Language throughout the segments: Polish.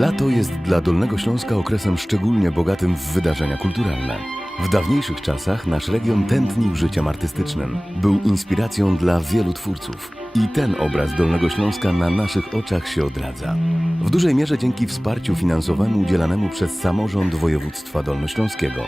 Lato jest dla Dolnego Śląska okresem szczególnie bogatym w wydarzenia kulturalne. W dawniejszych czasach nasz region tętnił życiem artystycznym. Był inspiracją dla wielu twórców. I ten obraz Dolnego Śląska na naszych oczach się odradza. W dużej mierze dzięki wsparciu finansowemu udzielanemu przez samorząd województwa dolnośląskiego.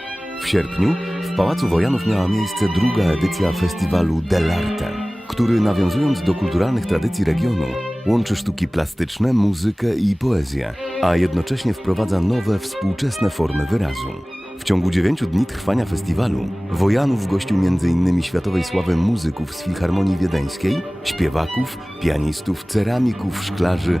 W sierpniu w Pałacu Wojanów miała miejsce druga edycja festiwalu Dell'Arte, który nawiązując do kulturalnych tradycji regionu, łączy sztuki plastyczne, muzykę i poezję, a jednocześnie wprowadza nowe, współczesne formy wyrazu. W ciągu dziewięciu dni trwania festiwalu Wojanów gościł m.in. światowej sławy muzyków z Filharmonii Wiedeńskiej, śpiewaków, pianistów, ceramików, szklarzy,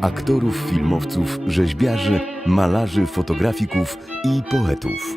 aktorów, filmowców, rzeźbiarzy, malarzy, fotografików i poetów.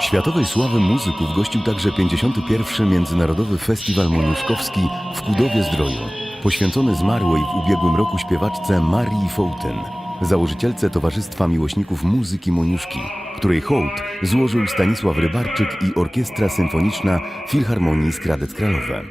Światowej sławy muzyków gościł także 51. Międzynarodowy Festiwal Moniuszkowski w Kudowie Zdroju, poświęcony zmarłej w ubiegłym roku śpiewaczce Marii Fołtyn, założycielce Towarzystwa Miłośników Muzyki Moniuszki, której hołd złożył Stanisław Rybarczyk i Orkiestra Symfoniczna Filharmonii Skradec Kralowe.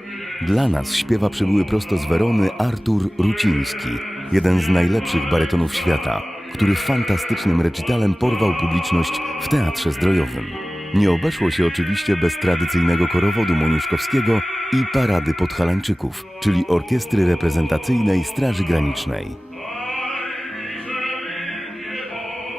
Dla nas śpiewa przybyły prosto z Werony Artur Ruciński, jeden z najlepszych barytonów świata, który fantastycznym recitalem porwał publiczność w Teatrze Zdrojowym. Nie obeszło się oczywiście bez tradycyjnego korowodu moniuszkowskiego i parady podhalańczyków, czyli orkiestry reprezentacyjnej Straży Granicznej.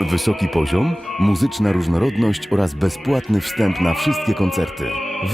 Wysoki poziom, muzyczna różnorodność oraz bezpłatny wstęp na wszystkie koncerty.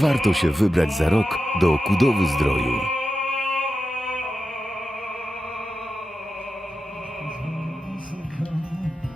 Warto się wybrać za rok do Kudowy Zdroju.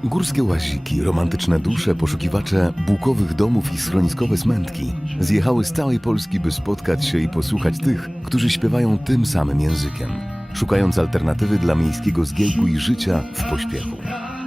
Górskie łaziki, romantyczne dusze, poszukiwacze bukowych domów i schroniskowe smętki zjechały z całej Polski, by spotkać się i posłuchać tych, którzy śpiewają tym samym językiem, szukając alternatywy dla miejskiego zgiełku i życia w pośpiechu.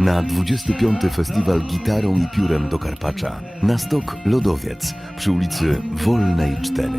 Na 25. Festiwal Gitarą i Piórem do Karpacza, na stok Lodowiec przy ulicy Wolnej 4.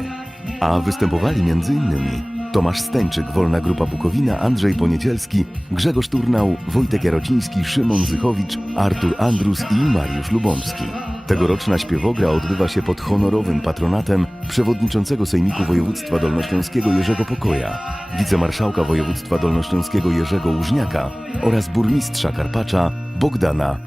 A występowali m.in. Tomasz Stańczyk, Wolna Grupa Bukowina, Andrzej Poniedzielski, Grzegorz Turnał, Wojtek Jarociński, Szymon Zychowicz, Artur Andrus i Mariusz Lubomski. Tegoroczna śpiewogra odbywa się pod honorowym patronatem przewodniczącego Sejmiku Województwa Dolnośląskiego Jerzego Pokoja, wicemarszałka województwa dolnośląskiego Jerzego Łużniaka oraz burmistrza Karpacza Bogdana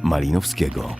Malinowskiego.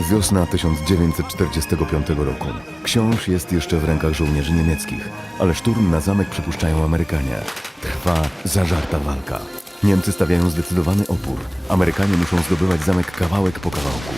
Wiosna 1945 roku. Książ jest jeszcze w rękach żołnierzy niemieckich, ale szturm na zamek przypuszczają Amerykanie. Trwa zażarta walka. Niemcy stawiają zdecydowany opór. Amerykanie muszą zdobywać zamek kawałek po kawałku.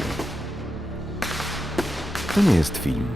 To nie jest film.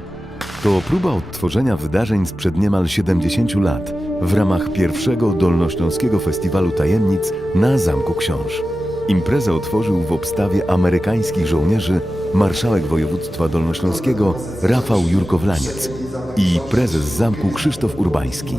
To próba odtworzenia wydarzeń sprzed niemal 70 lat w ramach pierwszego Dolnośląskiego Festiwalu Tajemnic na Zamku Książ. Imprezę otworzył w obstawie amerykańskich żołnierzy marszałek województwa dolnośląskiego Rafał Jurkowlaniec i prezes zamku Krzysztof Urbański.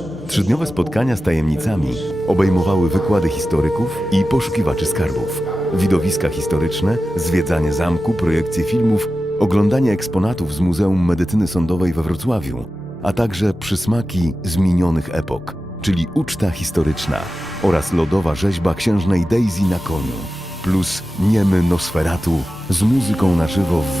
Trzydniowe spotkania z tajemnicami obejmowały wykłady historyków i poszukiwaczy skarbów, widowiska historyczne, zwiedzanie zamku, projekcje filmów, oglądanie eksponatów z Muzeum Medycyny Sądowej we Wrocławiu, a także przysmaki z minionych epok, czyli uczta historyczna oraz lodowa rzeźba księżnej Daisy na koniu, plus niemy Nosferatu z muzyką na żywo w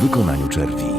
wykonaniu czerwi.